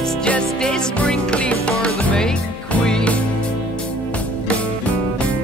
It's just a sprinkling for the May Queen.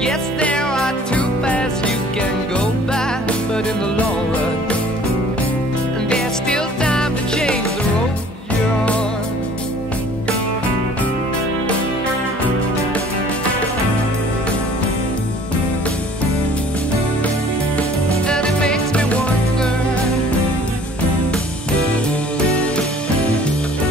Yes, there are two paths you can go by, but in the long run,